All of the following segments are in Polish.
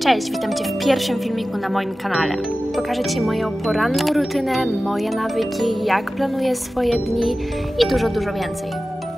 Cześć, witam Cię w pierwszym filmiku na moim kanale. Pokażę Ci moją poranną rutynę, moje nawyki, jak planuję swoje dni i dużo, dużo więcej.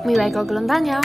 Miłego oglądania!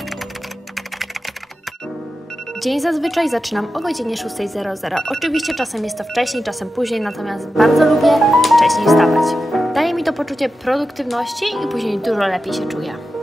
Dzień zazwyczaj zaczynam o godzinie 6.00. Oczywiście czasem jest to wcześniej, czasem później, natomiast bardzo lubię wcześniej wstawać. Daje mi to poczucie produktywności i później dużo lepiej się czuję.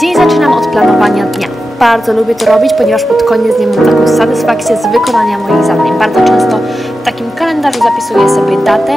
Dzień zaczynam od planowania dnia. Bardzo lubię to robić, ponieważ pod koniec dnia mam taką satysfakcję z wykonania moich zadań. Bardzo często w takim kalendarzu zapisuję sobie datę,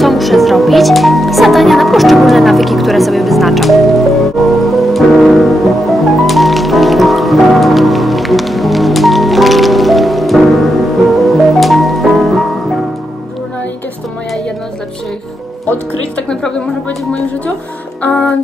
co muszę zrobić i zadania na poszczególne nawyki, które sobie wyznaczam.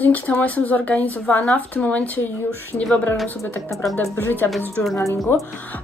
Dzięki temu jestem zorganizowana. W tym momencie już nie wyobrażam sobie tak naprawdę życia bez journalingu.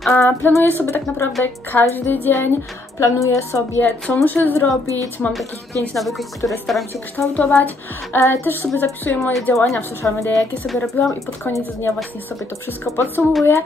A planuję sobie tak naprawdę każdy dzień, planuję sobie co muszę zrobić. Mam takich pięć nawyków, które staram się kształtować. E, też sobie zapisuję moje działania w social media, jakie sobie robiłam i pod koniec dnia właśnie sobie to wszystko podsumowuję.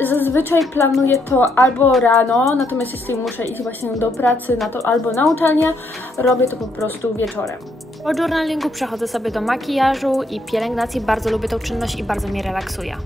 Zazwyczaj planuję to albo rano, natomiast jeśli muszę iść właśnie do pracy na to albo na uczelnię, robię to po prostu wieczorem. Po journalingu przechodzę sobie do makijażu i pielęgnacji. Bardzo lubię tą czynność i bardzo mnie relaksuje.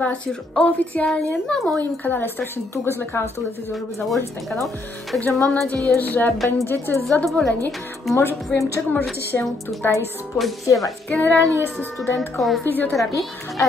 Was już oficjalnie na moim kanale. Strasznie długo zwlekałam z tą decyzją, żeby założyć ten kanał, także mam nadzieję, że będziecie zadowoleni. Może powiem, czego możecie się tutaj spodziewać. Generalnie jestem studentką fizjoterapii,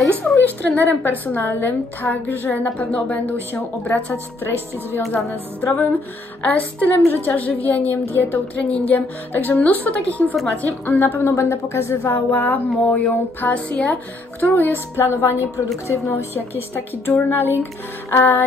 jestem również trenerem personalnym, także na pewno będą się obracać treści związane z zdrowym e, stylem życia, żywieniem, dietą, treningiem, także mnóstwo takich informacji. Na pewno będę pokazywała moją pasję, którą jest planowanie produktywność, jakiś taki journaling.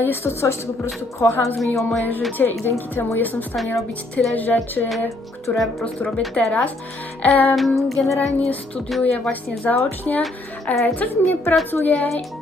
Jest to coś, co po prostu kocham, zmieniło moje życie i dzięki temu jestem w stanie robić tyle rzeczy, które po prostu robię teraz. Generalnie studiuję właśnie zaocznie, e, codziennie pracuję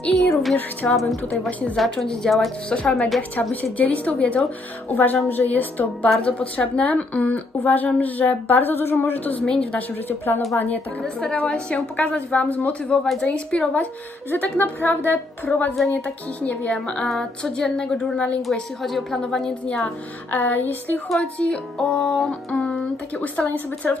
i również chciałabym tutaj właśnie zacząć działać w social mediach, chciałabym się dzielić tą wiedzą. Uważam, że jest to bardzo potrzebne. Mm, uważam, że bardzo dużo może to zmienić w naszym życiu, planowanie. Tak Będę starała się pokazać Wam, zmotywować, zainspirować, że tak naprawdę prowadzenie takich, nie wiem, e, codziennego journalingu, jeśli chodzi o planowanie dnia, e, jeśli chodzi o mm, takie ustalanie sobie celów,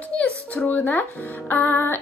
to nie jest trudne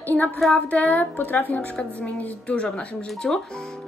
i naprawdę potrafi na przykład zmienić dużo w naszym życiu.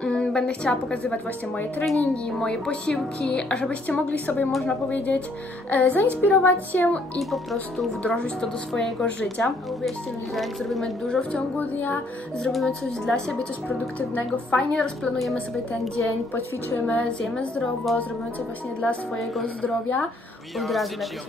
Mm, będę chciała pokazywać właśnie moje treningi, moje posiłki, żebyście mogli sobie, można powiedzieć, e, zainspirować się i po prostu wdrożyć to do swojego życia. Uwierzcie mi, że jak zrobimy dużo w ciągu dnia, zrobimy coś dla siebie, coś produktywnego, fajnie rozplanujemy sobie ten dzień, poćwiczymy, zjemy zdrowo, zrobimy coś właśnie dla swojego zdrowia, od razu lepiej.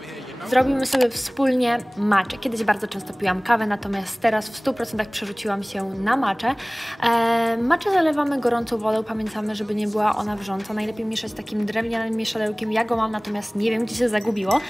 Zrobimy sobie wspólnie maczę. Kiedyś bardzo często piłam kawę, natomiast teraz w 100% przerzuciłam się na maczę. E, maczę zalewamy gorącą wodą, pamiętamy, żeby nie była ona wrząca. Najlepiej mieszać takim drewnianym mieszadełkiem. Ja go mam, natomiast nie wiem, gdzie się zagubiło. E,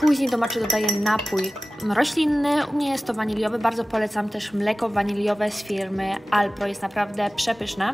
później do maczy dodaję napój roślinny. U mnie jest to waniliowy. Bardzo polecam też mleko waniliowe z firmy Alpro. Jest naprawdę przepyszne.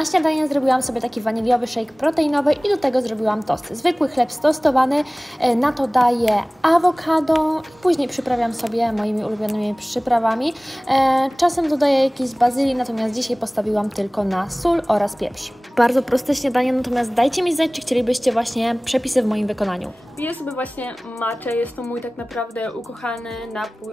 Na śniadanie zrobiłam sobie taki waniliowy shake proteinowy i do tego zrobiłam tosty. Zwykły chleb stostowany, e, na to daję awokado, później przyprawiam sobie moimi ulubionymi przyprawami. E, czasem dodaję jakieś bazylii, natomiast dzisiaj postawiłam tylko na sól oraz pieprz. Bardzo proste śniadanie, natomiast dajcie mi znać, czy chcielibyście właśnie przepisy w moim wykonaniu. Piję sobie właśnie matcha, jest to mój tak naprawdę ukochany napój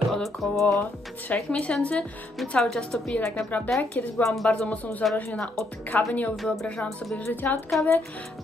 od około 3 miesięcy. My cały czas to piję tak naprawdę. Kiedyś byłam bardzo mocno uzależniona od kawy, nie wyobrażałam sobie życia od kawy.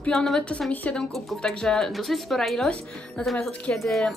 Piłam nawet czasami 7 kubków, także dosyć spora ilość. Natomiast od kiedy mm,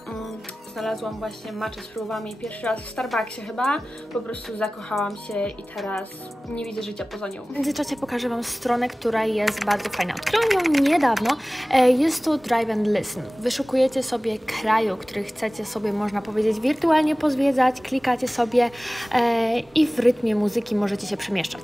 znalazłam właśnie matcha z próbami pierwszy raz w Starbucksie chyba, po prostu zakochałam się i teraz nie widzę życia poza nią. W międzyczasie pokażę Wam stronę, która jest bardzo fajna. Odkryłam ją niedawno. E, jest to Drive and Listen. Wyszukujecie sobie kraju, który chcecie sobie, można powiedzieć, wirtualnie pozwiedzać, klikacie sobie e, i w rytmie muzyki możecie się przemieszczać.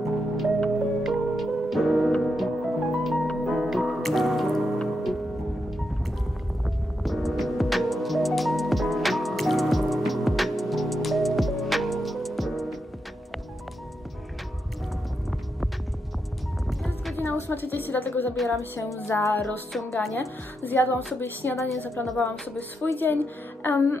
8.30, dlatego zabieram się za rozciąganie. Zjadłam sobie śniadanie, zaplanowałam sobie swój dzień um,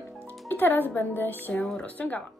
i teraz będę się rozciągała.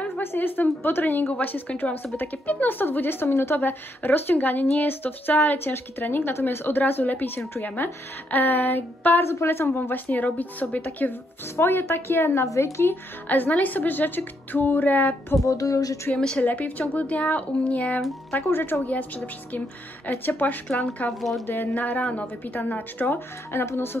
Już właśnie jestem po treningu, właśnie skończyłam sobie takie 15-20 minutowe rozciąganie. Nie jest to wcale ciężki trening, natomiast od razu lepiej się czujemy. E, bardzo polecam Wam właśnie robić sobie takie swoje takie nawyki, e, znaleźć sobie rzeczy, które powodują, że czujemy się lepiej w ciągu dnia. U mnie taką rzeczą jest przede wszystkim e, ciepła szklanka wody na rano, wypita na czczo. E, na pewno są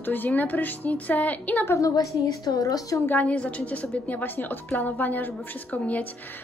to zimne prysznice i na pewno właśnie jest to rozciąganie, zaczęcie sobie dnia właśnie od planowania, żeby wszystko mieć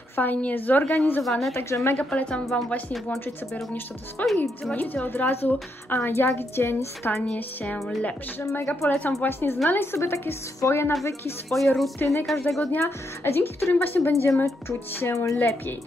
fajnie zorganizowane, także mega polecam Wam właśnie włączyć sobie również to do swoich dni. Zobaczycie od razu, a, jak dzień stanie się lepszy. Także mega polecam właśnie znaleźć sobie takie swoje nawyki, swoje rutyny każdego dnia, a dzięki którym właśnie będziemy czuć się lepiej.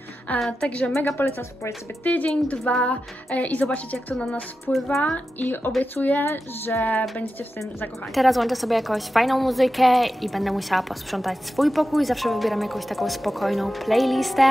Także mega polecam spróbować sobie tydzień, dwa e, i zobaczyć jak to na nas wpływa i obiecuję, że będziecie w tym zakochani. Teraz włączę sobie jakąś fajną muzykę i będę musiała posprzątać swój pokój. Zawsze wybieram jakąś taką spokojną playlistę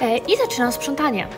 e, i zaczynam sprzątanie.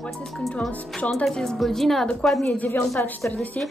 Właśnie skończyłam sprzątać, jest godzina, dokładnie 9.40.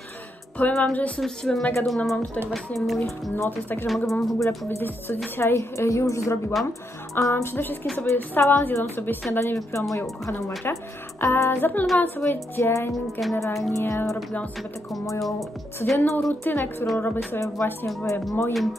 Powiem Wam, że jestem z siebie mega dumna, mam tutaj właśnie mój notes, także mogę Wam w ogóle powiedzieć, co dzisiaj y, już zrobiłam. Um, przede wszystkim sobie wstałam, zjadłam sobie śniadanie, wypiłam moją ukochaną matchę. E, zaplanowałam sobie dzień, generalnie robiłam sobie taką moją codzienną rutynę, którą robię sobie właśnie w moim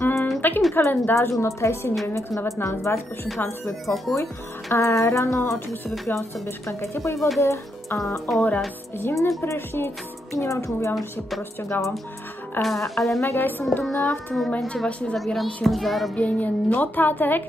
mm, takim kalendarzu, notesie, nie wiem jak to nawet nazwać, posprzątałam sobie pokój. E, rano oczywiście wypiłam sobie szklankę ciepłej wody a, oraz zimny prysznic i nie wiem czy mówiłam, że się porozciągałam, e, ale mega jestem dumna, w tym momencie właśnie zabieram się za robienie notatek.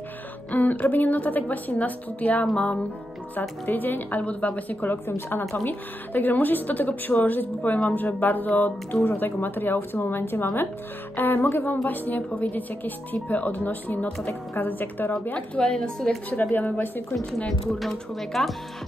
Mm, robienie notatek właśnie na studia mam za tydzień albo dwa właśnie kolokwium z anatomii, także muszę się do tego przyłożyć, bo powiem Wam, że bardzo dużo tego materiału w tym momencie mamy. E, mogę Wam właśnie powiedzieć jakieś tipy odnośnie notatek, pokazać jak to robię. Aktualnie na studiach przerabiamy właśnie kończynę górną człowieka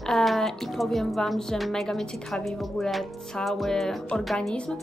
e, i powiem Wam, że mega mnie ciekawi w ogóle cały organizm, e,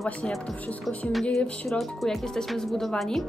właśnie jak to wszystko się dzieje w środku, jak jesteśmy zbudowani,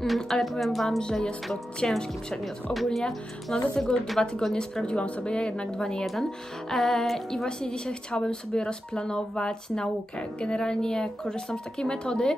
mm, ale powiem Wam, że jest to ciężki przedmiot. Ogólnie mam do tego dwa tygodnie sprawdzenia sprawdziłam sobie, jednak dwa nie jeden. E, I właśnie dzisiaj chciałabym sobie rozplanować naukę. Generalnie korzystam z takiej metody,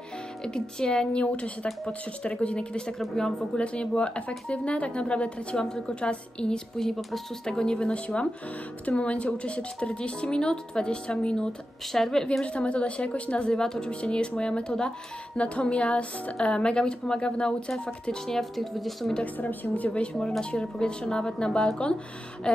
gdzie nie uczę się tak po 3-4 godziny, kiedyś tak robiłam, w ogóle to nie było efektywne, tak naprawdę traciłam tylko czas i nic później po prostu z tego nie wynosiłam. W tym momencie uczę się 40 minut, 20 minut przerwy. Wiem, że ta metoda się jakoś nazywa, to oczywiście nie jest moja metoda, natomiast e, mega mi to pomaga w nauce, faktycznie w tych 20 minutach staram się gdzie wyjść, może na świeże powietrze, nawet na balkon,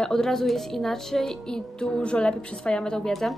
od razu jest inaczej i dużo lepiej przyswajamy tą wiedzę.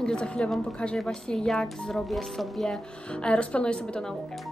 Gdzie za chwilę Wam pokażę właśnie jak zrobię sobie, e, rozplanuję sobie tę naukę.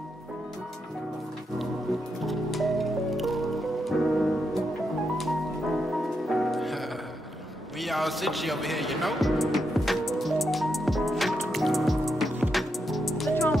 We all sit over here, you know?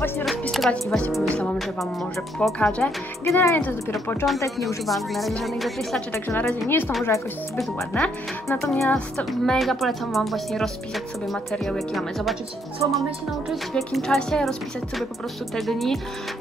Właśnie rozpisywać i właśnie pomyślałam, że Wam może pokażę. Generalnie to jest dopiero początek, nie używałam na razie żadnych zapisaczy, także na razie nie jest to może jakoś zbyt ładne. Natomiast mega polecam Wam właśnie rozpisać sobie materiał, jaki mamy, zobaczyć co mamy się nauczyć, w jakim czasie, rozpisać sobie po prostu te dni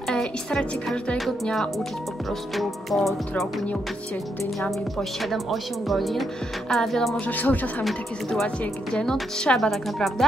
e, i starać się każdego dnia uczyć po prostu po trochu, nie uczyć się dniami po 7-8 godzin. E, wiadomo, że są czasami takie sytuacje, gdzie no trzeba tak naprawdę.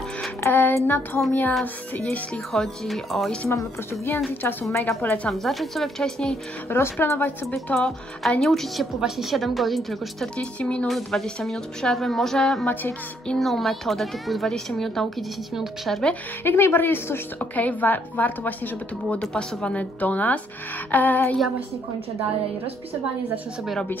E, natomiast jeśli chodzi o jeśli mamy po prostu więcej czasu, mega polecam zacząć sobie wcześniej, rozplanować sobie to, nie uczyć się po właśnie 7 godzin, tylko 40 minut, 20 minut przerwy, może macie jakąś inną metodę, typu 20 minut nauki, 10 minut przerwy, jak najbardziej jest to ok, wa warto właśnie, żeby to było dopasowane do nas. E, ja właśnie kończę dalej rozpisywanie, zacznę sobie robić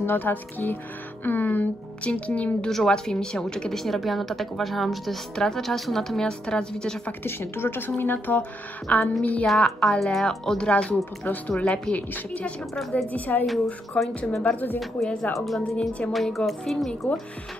notatki, mm, dzięki nim dużo łatwiej mi się uczy. Kiedyś nie robiłam notatek, uważałam, że to jest strata czasu, natomiast teraz widzę, że faktycznie dużo czasu mi na to a mija, ale od razu po prostu lepiej i szybciej I tak się naprawdę dzisiaj już kończymy. Bardzo dziękuję za oglądnięcie mojego filmiku.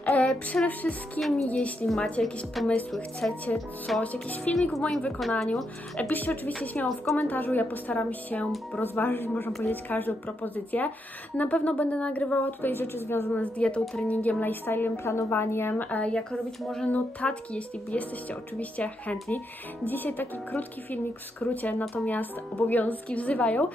E, przede wszystkim, jeśli macie jakieś pomysły, chcecie coś, jakiś filmik w moim wykonaniu, e, piszcie oczywiście śmiało w komentarzu, ja postaram się rozważyć, można powiedzieć, każdą propozycję. Na pewno będę nagrywała tutaj rzeczy związane z dietą, treningiem, lifestylem, planowaniem, e, jak robić może notatki, jeśli jesteście oczywiście chętni. Dzisiaj taki krótki filmik w skrócie, natomiast obowiązki wzywają.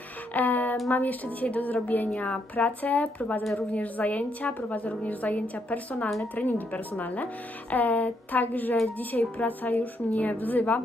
E, mam jeszcze dzisiaj do zrobienia pracę, prowadzę również zajęcia, prowadzę również zajęcia personalne, treningi personalne, e, także dzisiaj praca już mnie wzywa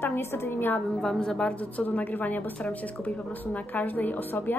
tam niestety nie miałabym Wam za bardzo co do nagrywania, bo staram się skupić po prostu na każdej osobie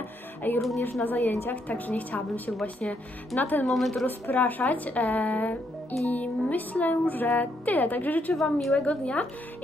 i również na zajęciach, także nie chciałabym się właśnie na ten moment rozpraszać. E, I myślę, że tyle. Także życzę Wam miłego dnia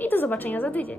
i do zobaczenia za tydzień.